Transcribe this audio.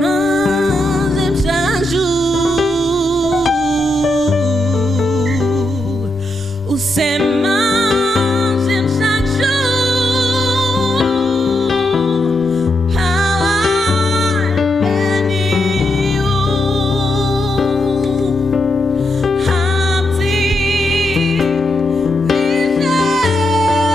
moves and shines you.